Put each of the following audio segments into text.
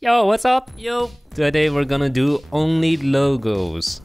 Yo, what's up? Yo. Today we're gonna do only logos.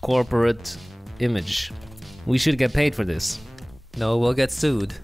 Corporate image. We should get paid for this. No, we'll get sued.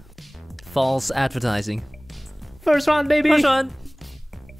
False advertising. First round, baby! First one.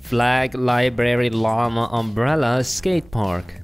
Flag, library, llama, umbrella, skate park.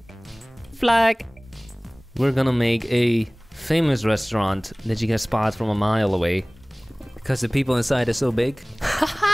Flag! We're gonna make a famous restaurant that you can spot from a mile away. Because the people inside are so big.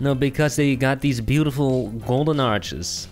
No, because they got these beautiful golden arches.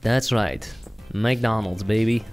That's right. McDonald's, baby.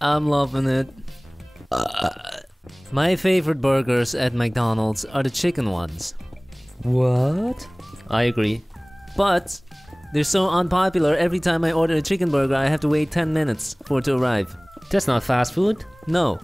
I'm loving it. Uh, my favorite burgers at McDonald's are the chicken ones. What? I agree. But they're so unpopular, every time I order a chicken burger, I have to wait 10 minutes for it to arrive. That's not fast food. No.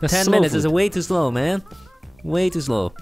That's 10 minutes food. is way too slow, man. Way too slow.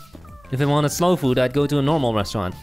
If I wanted slow food, I'd go to a normal restaurant.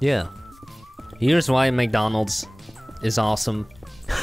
Yeah. Here's why McDonald's is awesome.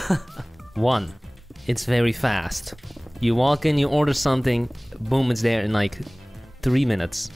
One, it's very fast. You walk in, you order something, boom, it's there in like three minutes.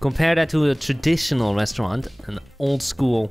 Compare that to a traditional restaurant, an old school,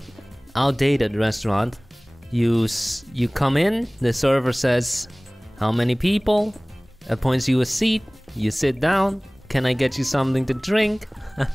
outdated restaurant. You s- you come in, the server says how many people, appoints you a seat, you sit down. Can I get you something to drink?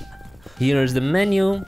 Here's the menu.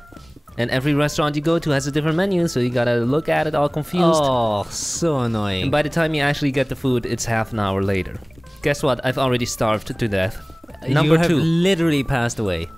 And every restaurant you go to has a different menu, so you gotta look at it all confused. Oh, so annoying. And by the time you actually get the food, it's half an hour later. Guess what? I've already starved to death. Number you have two. literally passed away.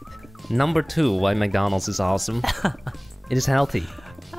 Number two, why McDonald's is awesome. it is healthy.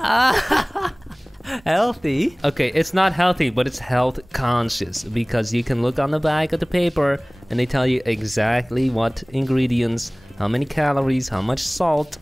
Healthy? Okay, it's not healthy, but it's health conscious because you can look on the back of the paper and they tell you exactly what ingredients, how many calories, how much salt.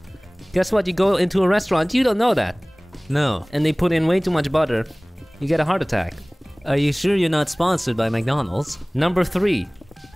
Guess what? You go into a restaurant, you don't know that. No. And they put in way too much butter. You get a heart attack. Are you sure you're not sponsored by McDonald's? Number three,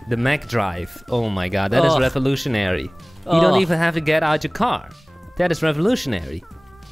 the Mac Drive. Oh my god, that is Oh. revolutionary. You don't even have to get out your car. That is revolutionary.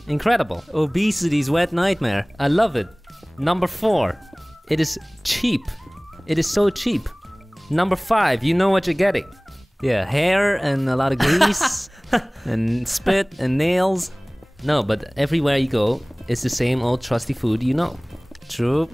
Incredible. Obesity's wet nightmare. I love it. Number four, it is cheap. It is so cheap. Number five, you know what you're getting. Yeah, hair and a lot of grease and spit and nails. No, but everywhere you go, it's the same old trusty food you know. True.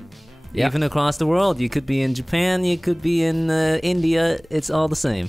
Yeah. Even across the world, you could be in Japan, you could be in uh, India, it's all the same.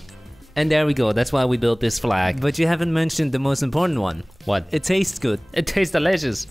And there we go. That's why we built this flag. But you haven't mentioned the most important one. What? It tastes good. It tastes delicious.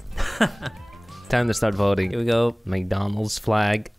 Time to start voting. Here we go. McDonald's flag.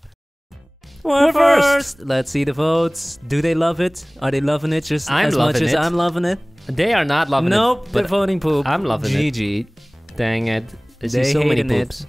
We're first. Let's see the votes. Do they love it? Are they loving it just I'm as much as it. I'm loving it? They are not loving nope, it. they're But voting poop. I'm loving it. GG. dang it. See They so many hating it. poops.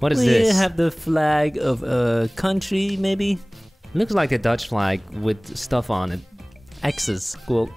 What is this? we have the flag of a country, maybe? Looks like a Dutch flag with stuff on it. X's. Cool.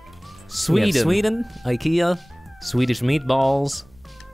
Sweden. Sweden, IKEA, Swedish meatballs.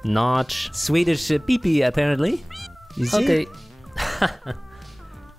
Notch. Swedish uh, PP apparently. You see? Okay.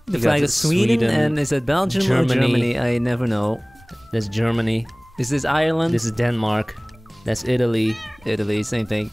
The You flag of Sweden, Sweden, and is it Belgium Germany. or Germany? I never know. That's Germany. This is this Ireland? This is Denmark. That's Italy. Italy, same thing.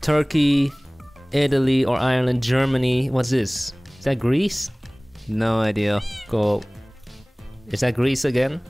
Turkey. Italy or Ireland. Germany. What's this? Is that Greece? No idea. Go. Is that Greece again?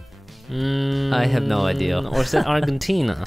Mm, I have no idea. Or is that Argentina?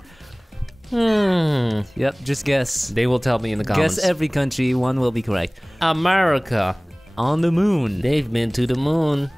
hmm. Yep, just guess. They will tell me in the comments. Guess every country, one will be correct. America. On the moon. They've been to the moon.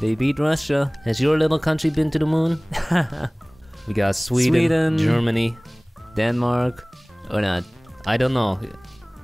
They beat Russia. Has your little country been to the moon? we got Sweden, Sweden. Germany. Denmark. Or not. I don't know. It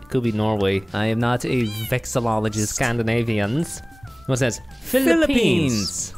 could be Norway. I am not a vexillologist. Scandinavians. What's that? Philippines.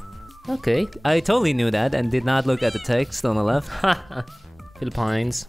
Okay. I totally knew that and did not look at the text on the left. Philippines.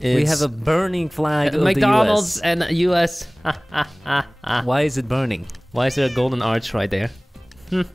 we have a burning flag of McDonald's the and US. US. Why is it burning? Why is there a golden arch right there? Tenth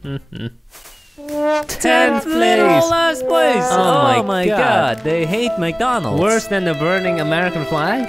place. last place. Oh Oh, my my, God. god. They hate McDonald's. Worse than the burning American flag?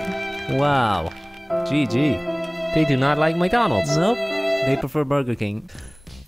Wow. GG. They do not like McDonald's. Nope. They prefer Burger King.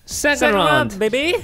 Second, round. baby.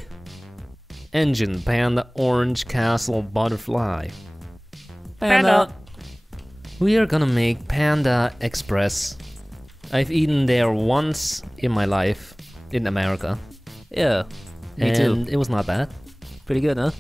Engine Panda Orange Castle Butterfly. Panda. We are gonna make Panda Express. I've eaten there once in my life in America. Yeah. Me and too. it was not bad. Pretty good, huh?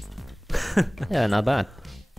Yeah, not bad.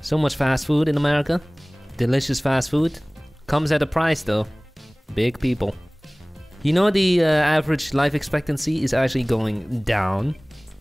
So much fast food in America. Delicious fast food. Comes at a price though. Big people. You know the uh, average life expectancy is actually going down.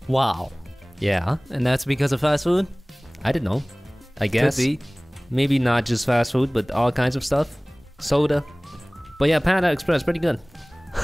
Wow. Yeah, And that's because of fast food? I don't know. I guess Could be. maybe not just fast food, but all kinds of stuff. Soda. But yeah, Panda Express pretty good.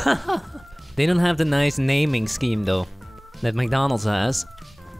They don't have the nice naming scheme though that McDonald's has.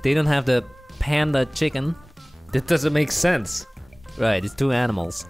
They don't have the panda chicken. That doesn't make sense. Right, it's two animals.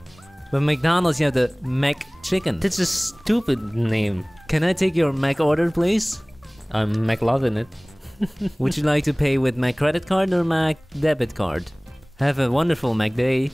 But McDonald's, you have the Mac chicken. That's a stupid name. Can I take your Mac order, please? I'm Mac loving it. Would you like to pay with my credit card or my debit card? Have a wonderful Mac day.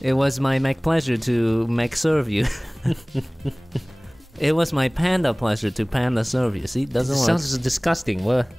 It was my Mac pleasure to Mac serve you. it was my panda pleasure to panda serve you. See, doesn't This work. sounds disgusting. What?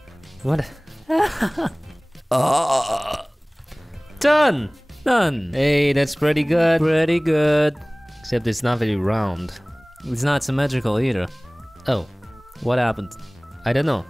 What? Ah. Done. Done. Hey, that's pretty good. Pretty good. Except it's not very round. It's not symmetrical either. Oh, What happened? I don't know.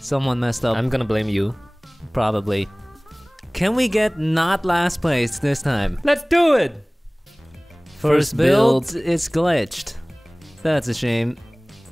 Someone messed up, I'm gonna blame you. probably. Can we get not last place this time? Let's do it. First build, is glitched. That's a shame.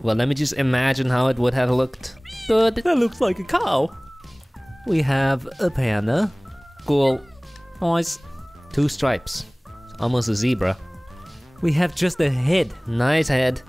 Well, let me just imagine how it would have looked. Good. That looks like a cow. We have a panda. Cool. Nice. Two stripes. Almost a zebra. We have just a head. Nice head.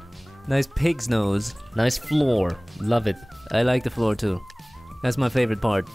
Nice pig's nose. Nice floor. Love it. I like the floor too. That's my favorite part.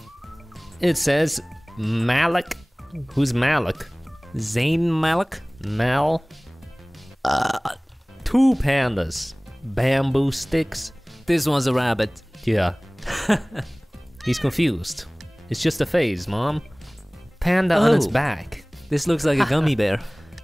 It says Malik. Who's Malik? Zayn Malik? Mal. Uh, two pandas. Bamboo sticks. This one's a rabbit. Yeah. He's confused. It's just a phase, mom. Panda on its Oh. back. This looks like a gummy bear.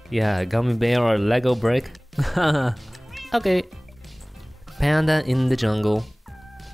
Yeah, a gummy bear or a Lego brick. Okay. Panda in the jungle.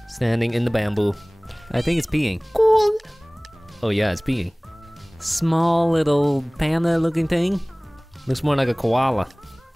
Standing in the bamboo. I think it's peeing. Oh yeah, it's peeing. Small little panda looking thing. Looks more like a koala.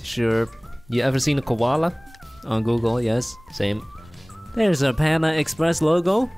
Sure. You ever seen a koala? On Google, yes. Same. There's a Panda Express logo.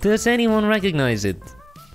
Does anyone recognize it?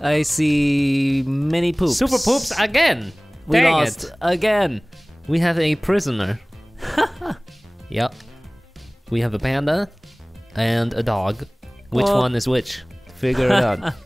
I see many poops. Super poops again. We Dang lost it. again. We have a prisoner. yep. We have a panda and a dog. Which Well- one is which? Figure it out.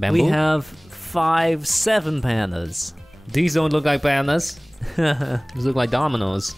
Bamboo? We have five, seven pandas. These don't look like pandas. These look like dominoes.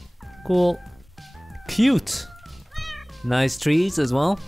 Cool. Cute. nice trees as well.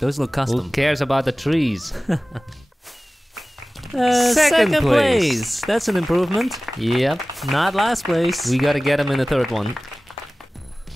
Those look custom. Who cares about the trees? Uh, Second second, place. place. That's an improvement. yep. Not last place. We gotta get him in the third one.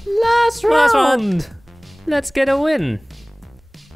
Last Last round. Let's get a win.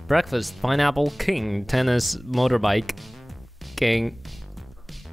Breakfast, pineapple, king, tennis, motorbike, king.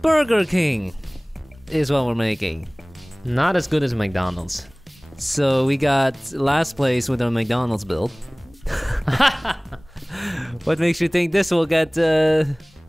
Burger King is what we're making. Not as good as McDonald's. So we got last place with our McDonald's build. what makes you think this will get uh,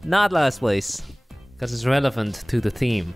not last place? Because it's relevant to the theme.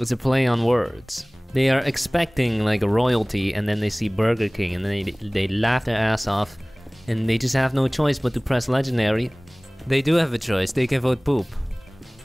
It's a play on words. They are expecting like a royalty and then they see Burger King and then they, they laugh their ass off and they just have no choice but to press legendary. They do have a choice. They can vote poop.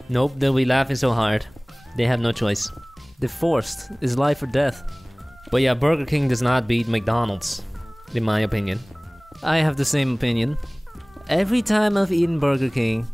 Nope, they'll be laughing so hard. They have no choice. The forced is life or death. But yeah, Burger King does not beat McDonald's, in my opinion. I have the same opinion. Every time I've eaten Burger King,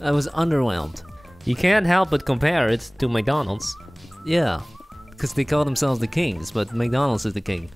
I was underwhelmed. You can't help but compare it to McDonald's. Yeah, because they call themselves the kings, but McDonald's is the king.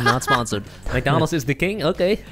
Not sponsored. McDonald's is the king? Okay.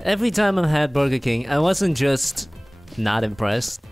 Every time I've had Burger King, I wasn't just not impressed.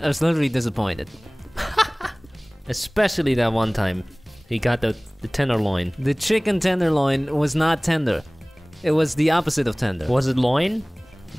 I was literally disappointed. Especially that one time. He got the, the tenderloin. The chicken tenderloin was not tender. It was the opposite of tender. Was it loin?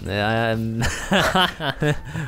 Um,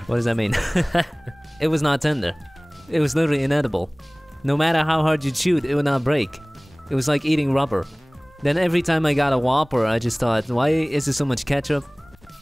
what does that mean? it was not tender. It was literally inedible. No matter how hard you chewed, it would not break. It was like eating rubber. Then every time I got a Whopper, I just thought, why is there so much ketchup?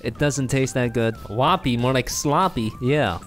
It doesn't taste that good. Whoppy, more like sloppy. Yeah.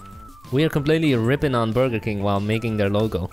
We are completely ripping on Burger King while making their logo.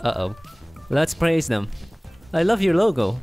Uh oh. Let's praise them. I love your logo.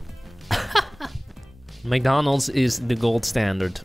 McDonald's is the gold standard.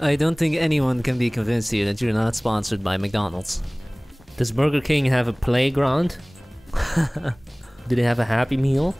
I don't think anyone can be convinced here that you're not sponsored by McDonald's. Does Burger King have a playground? Do they have a Happy Meal?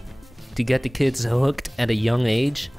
To get the kids hooked at a young age?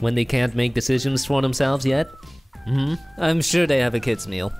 when they can't make decisions for themselves yet. hmm I'm sure they have a kids meal.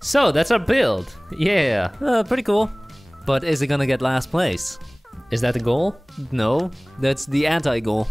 So that's our build. Yeah. Uh, pretty cool. But is it gonna get last place? Is that the goal? No, that's the anti-goal.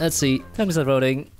Let's see. Time to start voting.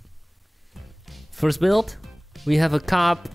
First build, we have a cop.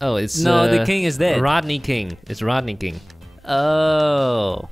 Oh, it's No, the uh, king is dead. Rodney King. It's Rodney King. Oh.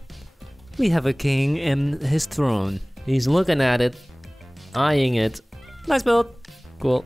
We have a king and his throne. He's looking at it, eyeing it. Nice build. Cool.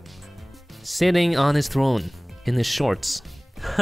Sitting on his throne in his shorts.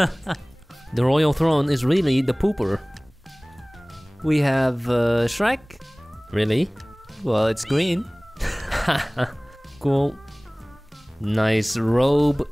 the royal throne is really the pooper. We have uh, Shrek. Really? Well, it's green. Cool. Nice robe.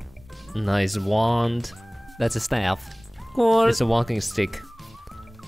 Nice wand. That's a staff. Cool. It's a walking stick.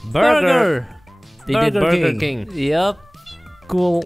burger. They did Burger King. Yep. Cool.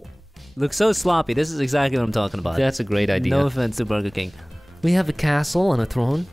Looks so sloppy. This is exactly what I'm talking about. That's a great idea. No offense to Burger King. We have a castle and a throne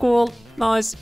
Cool. Nice.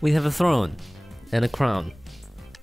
We have a throne. and a crown.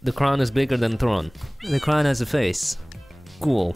The crown is bigger than throne. The crown has a face. Cool.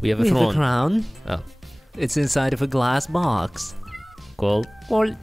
We have a we throne. have a crown. Oh, It's inside of a glass box. cool. Cool.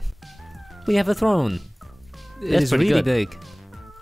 We have a throne. It That's is really good. big.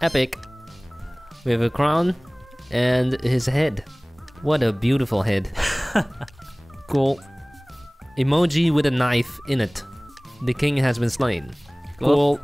Epic. We have a crown and his head. What a beautiful head. cool. Emoji with a knife in it. The king has been slain. Cool.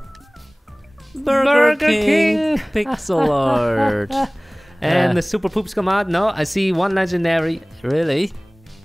Burger, Burger King. King. Pixel art. And the super poops come out. No, I see one legendary. really?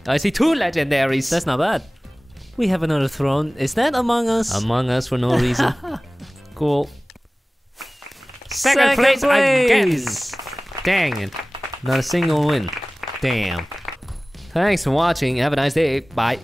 I see two legendaries. That's not bad. We have another throne. Is that Among Us? Among Us for no reason. cool. Second, Second place, again. Dang it. Not a single win. Damn. Thanks for watching. Have a nice day. Bye.